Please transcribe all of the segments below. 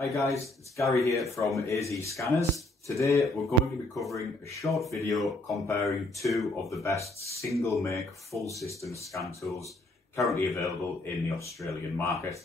Hi guys, it's Gary here from AZ Scanners. Today we're going to be covering a short video comparing two of the best single make full system scan tools currently available in the Australian market.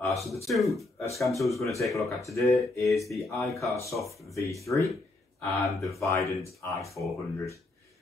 Uh, so the two uh, scan tools we're going to take a look at today is the iCarSoft V3 and the Vident i400.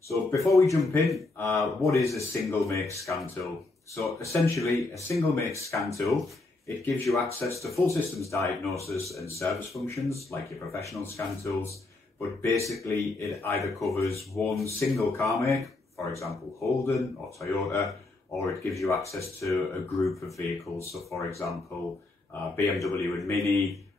So before we jump in, uh, what is a single make scan tool? So essentially a single make scan tool it gives you access to full systems diagnosis and service functions like your professional scan tools, but basically it either covers one single car make, for example Holden or Toyota, or it gives you access to a group of vehicles. So for example, uh, BMW and Mini,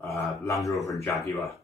uh, Land Rover and Jaguar.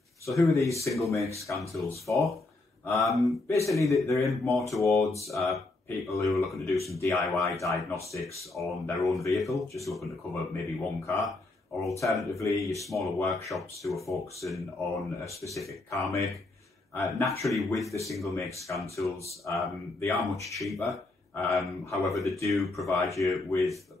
So who are these single make scan tools for? Um, basically they're aimed more towards uh, people who are looking to do some DIY diagnostics on their own vehicle, just looking to cover maybe one car, or alternatively, your smaller workshops who are focusing on a specific car make. Uh, naturally, with the single make scan tools, um, they are much cheaper. Um, however, they do provide you with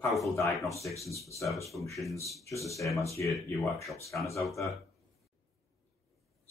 powerful diagnostics and service functions, just the same as your, your workshop scanners out there.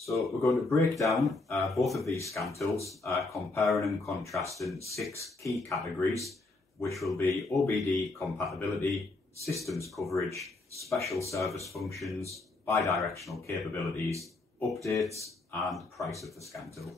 So we're going to break down uh, both of these scan tools, uh, comparing and contrasting six key categories, which will be OBD compatibility, systems coverage, special service functions, bidirectional capabilities, updates, and price of the scan tool.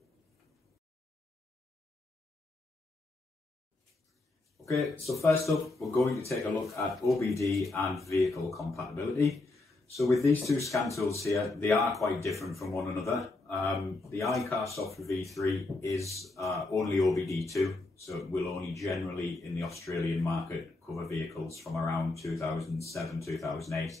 Okay, so first up, we're going to take a look at OBD and vehicle compatibility. So with these two scan tools here, they are quite different from one another. Um, the iCarSoft V3 is uh, only OBD2, so it will only generally in the Australian market cover vehicles from around 2007, 2008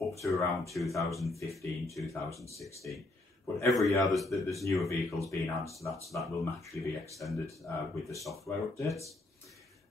up to around 2015, 2016. But every year there's, there's newer vehicles being added to that, so that will naturally be extended uh, with the software updates.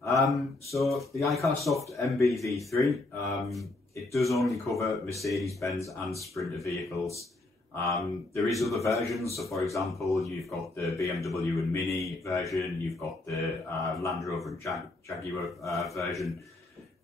Um, so the iCarSoft MBV3, um, it does only cover Mercedes-Benz and Sprinter vehicles. Um, there is other versions, so for example, you've got the BMW and Mini version, you've got the uh, Land Rover and Jag Jaguar uh, version.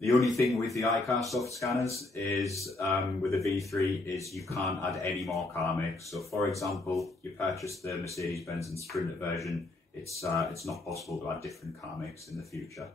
The only thing with the iCarSoft scanners is, um, with the V3, is you can't add any more car makes. So for example, you purchase the Mercedes-Benz and Sprinter version, it's, uh, it's not possible to add different car makes in the future.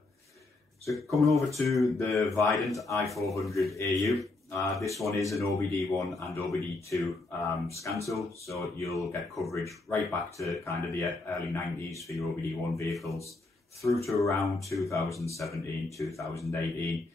So coming over to the Vident i400AU, uh, this one is an OBD1 and OBD2 um, scan tool, so you'll get coverage right back to kind of the early 90s for your OBD1 vehicles through to around 2017, 2018.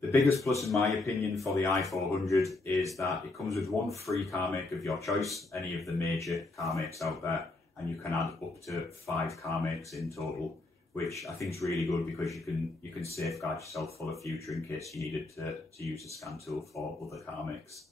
The biggest plus in my opinion for the i400 is that it comes with one free car make of your choice, any of the major car makes out there, and you can add up to five car makes in total which I think is really good because you can you can safeguard yourself for the future in case you needed to, to use a scan tool for other car makes.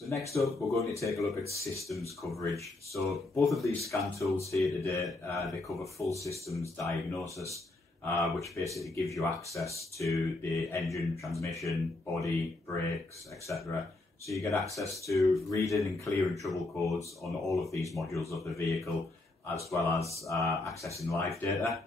So next up, we're going to take a look at systems coverage. So both of these scan tools here today, uh, they cover full systems diagnosis, uh, which basically gives you access to the engine, transmission, body, brakes, etc. So you get access to reading and clearing trouble codes on all of these modules of the vehicle, as well as uh, accessing live data.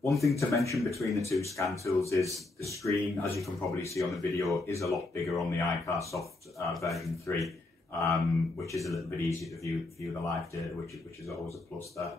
One thing to mention between the two scan tools is the screen, as you can probably see on the video, is a lot bigger on the iCarSoft uh, version 3, um, which is a little bit easier to view, view the live data, which, which is always a plus there.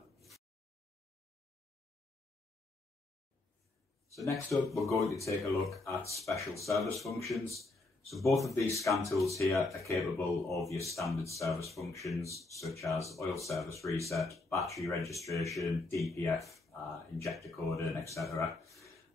So next up, we're going to take a look at special service functions. So both of these scan tools here are capable of your standard service functions such as oil service reset, battery registration, DPF, uh, injector coding, etc.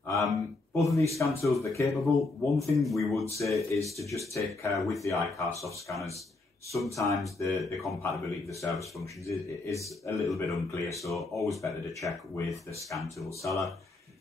Um, both of these scan tools are capable. One thing we would say is to just take care with the iCarSoft scanners. Sometimes the, the compatibility of the service functions is, is a little bit unclear, so always better to check with the scan tool seller.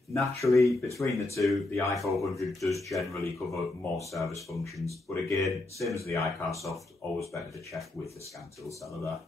Naturally, between the two, the i400 does generally cover more service functions, but again, same as the iCarSoft, always better to check with the scan tool seller there.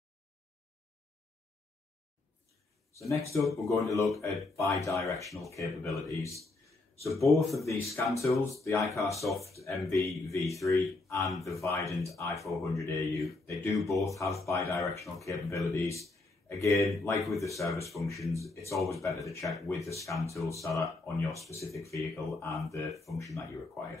So next up, we're going to look at bi-directional capabilities. So both of these scan tools, the iCarSoft MB V3 and the Vident i400AU, they do both have bi-directional capabilities Again, like with the service functions, it's always better to check with the scan tool seller on your specific vehicle and the function that you require.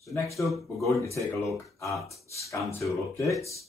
So next up, we're going to take a look at scan tool updates.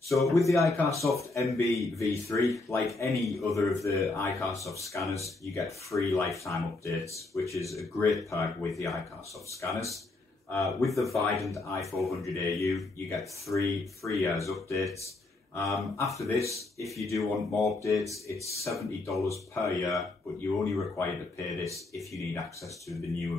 So with the iCarSoft MB V3, like any other of the iCarSoft scanners, you get free lifetime updates, which is a great perk with the iCarSoft scanners. Uh, with the Vident i400AU, you get three free years updates. Um, after this, if you do want more updates, it's $70 per year, but you only require to pay this if you need access to the newer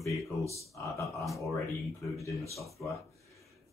vehicles uh, that aren't already included in the software.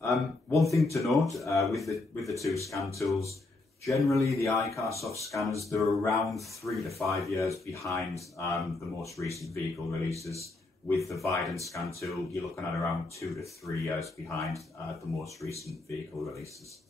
Um, one thing to note uh, with the with the two scan tools, generally the iCarSoft scanners they're around three to five years behind um, the most recent vehicle releases. With the Vident scan tool, you're looking at around two to three years behind uh, the most recent vehicle releases.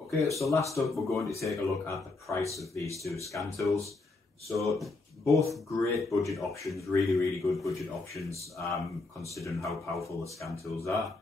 Okay, so last up we're going to take a look at the price of these two scan tools. So both great budget options, really, really good budget options, um, considering how powerful the scan tools are.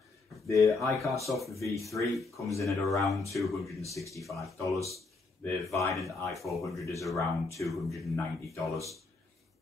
The iCarSoft V3 comes in at around $265. The Vident i400 is around $290.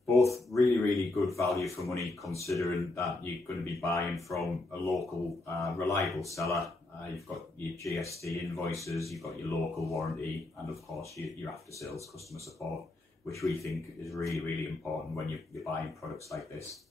Both really, really good value for money considering that you're going to be buying from a local, uh, reliable seller. Uh, you've got your GST invoices, you've got your local warranty, and of course your, your after sales customer support which we think is really, really important when you're, you're buying products like this.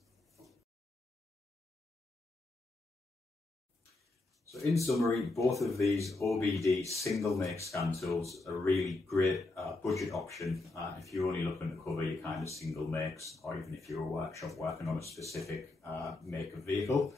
So in summary, both of these OBD single make scan tools are really great uh, budget option uh, if you're only looking to cover your kind of single makes or even if you're a workshop working on a specific uh, make of vehicle.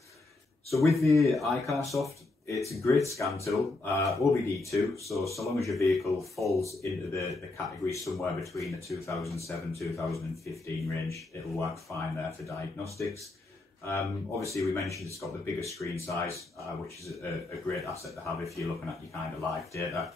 So with the iCarSoft, it's a great scan tool, uh, OBD2, so so long as your vehicle falls into the, the category somewhere between the 2007-2015 range, it'll work fine there for diagnostics. Um, obviously, we mentioned it's got the biggest screen size, uh, which is a, a, great asset to have if you're looking at your kind of live data.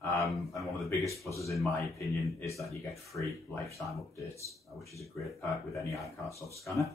Um, and one of the biggest pluses, in my opinion, is that you get free lifetime updates, uh, which is a great perk with any iCarSoft scanner.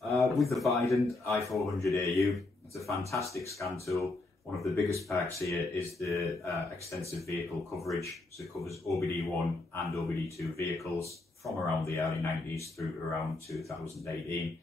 Uh, with the Vident i400AU, it's a fantastic scan tool. One of the biggest perks here is the uh, extensive vehicle coverage. So it covers OBD1 and OBD2 vehicles from around the early 90s through around 2018.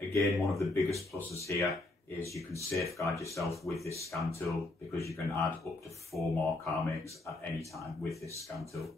Again, one of the biggest pluses here is you can safeguard yourself with this scan tool because you can add up to four more car makes at any time with this scan tool.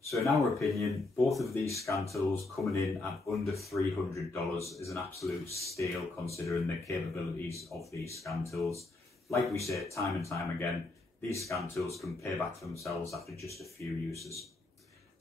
So in our opinion, both of these scan tools coming in at under $300 is an absolute steal considering the capabilities of these scan tools. Like we say time and time again, these scan tools can pay back for themselves after just a few uses.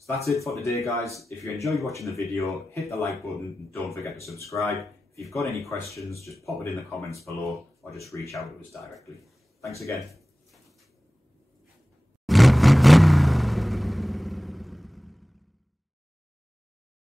So that's it for today guys. If you enjoyed watching the video, hit the like button and don't forget to subscribe. If you've got any questions, just pop it in the comments below or just reach out to us directly. Thanks again.